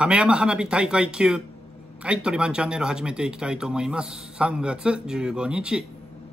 亀山花火大会級。はいトリマンチャンネル始めていきたいと思います。3月15日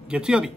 月曜日。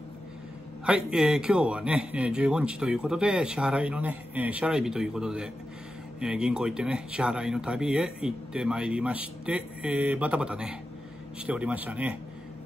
はい、えー、今日はね15日ということで支払いのね、え、支払い日ということで、え、銀行行ってね支払いの旅へ行ってまいりまして、えー、バタバタねしておりましたね。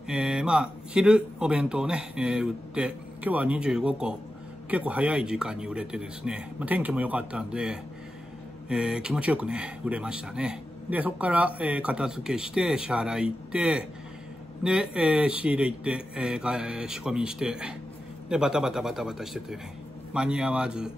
えー、まあ昼お弁当ね、え、売って今日は25個。結構早い時間に売れてですね、ま、天気も良かったんで、えー、気持ちよくね売れましたね。でそこから、えー、片付けして支払い行ってで、えー、仕入れ行って、えー、仕込みしてでバタバタバタバタしててね。間に合わず、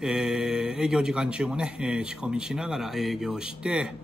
えー、営業時間中もね、えー、仕込みしながら営業して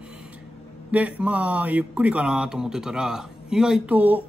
でまあゆっくりかなと思ってたら意外と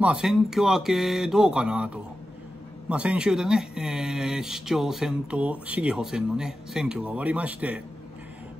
まあ選挙明けどうかなとまあ、先週でね、えー、市長選と市議補選のね選挙が終わりまして、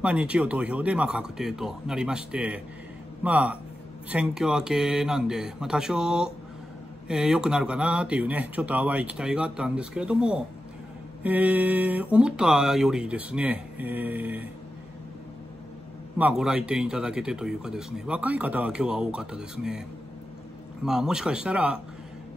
まあ、日曜投票でまあ確定となりましてまあ選挙明けなんで、まあ、多少良、えー、くなるかなっていうねちょっと淡い期待があったんですけれども、えー、思ったよりですね、えー、まあご来店いただけてというかですね若い方が今日は多かったですね。まあもしかしたら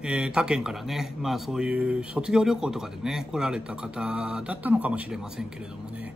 えー、他県からね、まあ、そういう卒業旅行とかでね来られた方だったのかもしれませんけれどもね、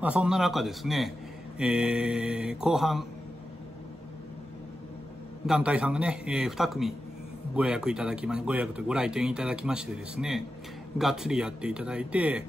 まあ、そんな中ですね、えー、後半団体さんがね、えー、2組ご予約いただきまご予約とご来店いただきましてですねがっつりやっていただいて、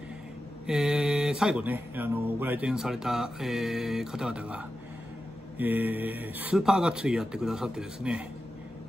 えー、最後ねあのご来店された、えー、方々が、えー、スーパーがっつりやってくださってですね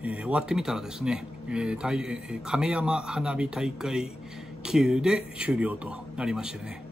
えー、終わってみたらですね、えー、亀山花火大会級で終了となりましてね、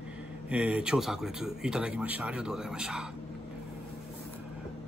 えー、超炸裂いただきました。ありがとうございました。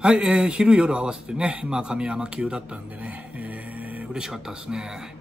はい、えー、昼夜合わせてね、まあ、亀山級だったんでね、えー、嬉しかったですね。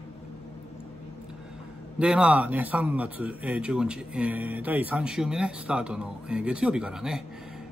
でまあね3月、えー、15日、えー、第3週目ねスタートの、えー、月曜日からね、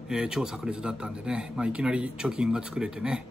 えー、超炸裂だったんでね、まあ、いきなり貯金が作れてね、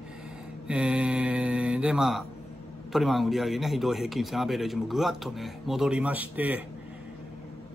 えー、でまあトリマン売り上げね移動平均線アベレージもぐわっとね戻りまして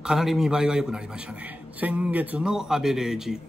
かなり見栄えが良くなりましたね。先月のアベレージ、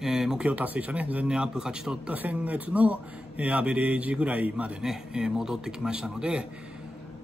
えー、目標達成したね前年アップ勝ち取った先月の、えー、アベレージぐらいまでね、えー、戻ってきましたので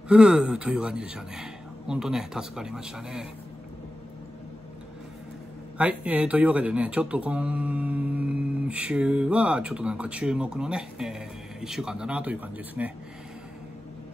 ふうという感じでしたね。本当ね助かりましたね。はい、えー、というわけでねちょっと今週はちょっとなんか注目のね、えー、1週間だなという感じですね。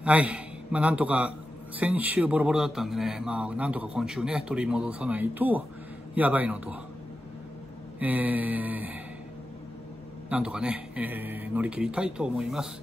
はい。まあなんとか、先週ボロボロだったんでね、まあなんとか今週ね、取り戻さないとやばいのと、えー、なんとかね、えー、乗り切りたいと思います。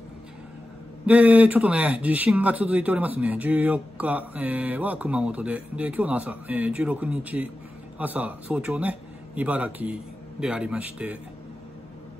で、ちょっとね、地震が続いておりますね。14日、えー、は熊本で、で、今日の朝、えー、16日朝、早朝ね、茨城でありまして、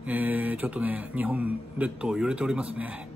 えー、ちょっとね日本列島揺れておりますね。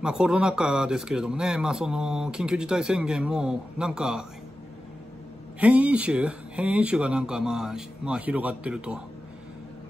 まあコロナ禍ですけれどもね、まあ、その緊急事態宣言もなんか変異種変異種がなんかまあ、まあ、広がってると。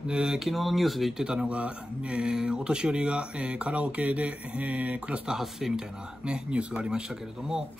で昨日のニュースで言ってたのが、えー、お年寄りが、えー、カラオケで、えー、クラスター発生みたいな、ね、ニュースがありましたけれども。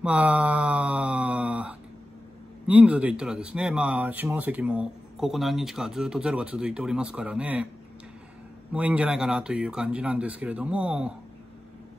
まあ人数で言ったらですね、まあ、下関もここ何日かずっとゼロが続いておりますからね、もういいんじゃないかなという感じなんですけれども、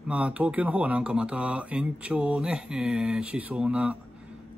まあ、東京の方はなんかまた延長ね、えー、しそうな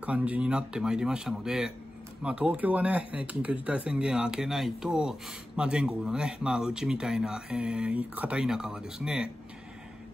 感じになってまいりましたので、まあ、東京はね、緊急事態宣言明けないと、まあ、全国のね、まあ、うちみたいな、えー、片田舎はですね、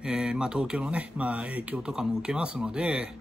えー、まあ、東京のね、まあ、影響とかも受けますので、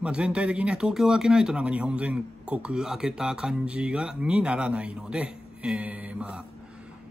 まあ、全体的にね東京を開けないとなんか日本全国開けた感じがにならないので、えー、まあ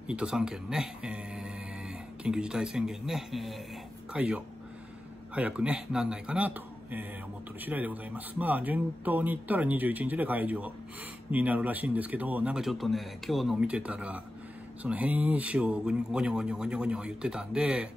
1都3県ね、えー、緊急事態宣言ね、えー、解除早くねなんないかなと、えー、思ってる次第でございます。まあ順当にいったら21日で解除になるらしいんですけどなんかちょっとね今日の見てたらその変異種をゴニョゴニョゴニョゴニョ言ってたんで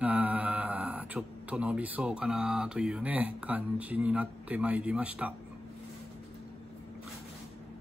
あちょっとと伸びそうかなというね感じになってまいりました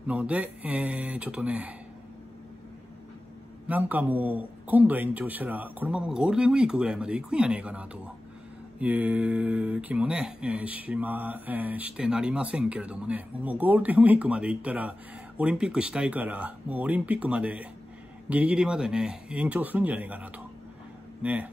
ので、えー、ちょっとねなんかもう今度延長したらこのままゴールデンウィークぐらいまで行くんやねえかなという気もね、えー、しま、えー、してなりませんけれどもね、もうゴールデンウィークまで行ったら、オリンピックしたいから、もうオリンピックまで、ギリギリまでね、延長するんじゃないかなと。ね。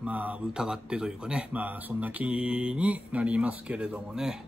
まあ、疑ってというかね、まあ、そんな気になりますけれどもね。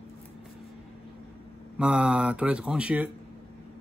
まあ、とりあえず今週、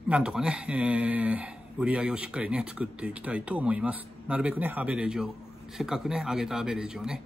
なんとかね、えー、売り上げをしっかりね、作っていきたいと思います。なるべくね、アベレージをせっかくね上げたアベレージをね、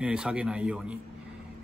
えー、下げないように、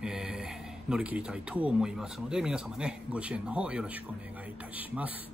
えー、乗り切りたいと思いますので皆様ねご支援の方よろしくお願いいたします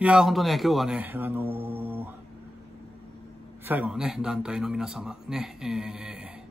いやー本当ね今日はねあのー、最後のね団体の皆様ね、え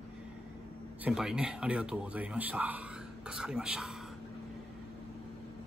ー、先輩ねありがとうございました。助かりました。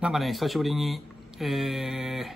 なんかね久しぶりにえ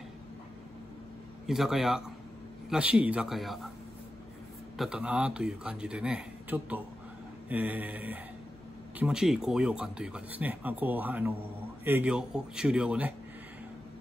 ー、居酒屋らしい居酒屋だったなという感じでねちょっと、えー、気持ちいい高揚感というかですね、まあ、こうあの営業終了後ね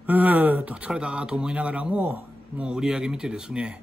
うーっと疲れたと思いながらももう売り上げ見てですね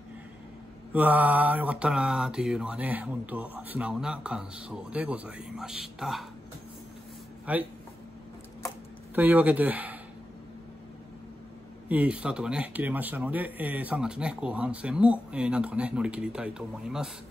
うわーよかったなーっていうのがね本当素直な感想でございましたはいというわけでいいスタートがね、切れましたので、えー、3月ね、後半戦も、えー、なんとかね、乗り切りたいと思います。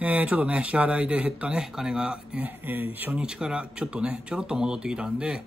えー、ちょっとね、支払いで減ったね、金がね、えー、初日からちょっとね、ちょろっと戻ってきたんで、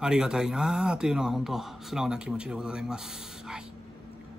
ありがたいなというのが本当、素直な気持ちでございます。はい。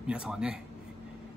皆様ね、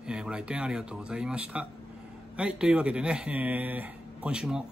えー、ご来店ありがとうございました。はい、というわけでね、えー、今週も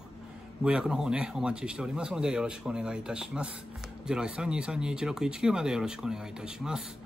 ご予約の方ね、お待ちしておりますので、よろしくお願いいたします。083-232-1619までよろしくお願いいたします。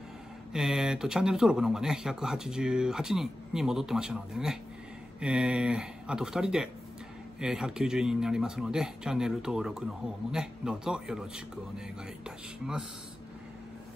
えっ、ー、と、チャンネル登録の方がね、188人に戻ってましたのでね、えー、あと2人で、え、190人になりますので、チャンネル登録の方もね、どうぞよろしくお願いいたします。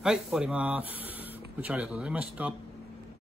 はい、終わります。ご視聴ありがとうございました。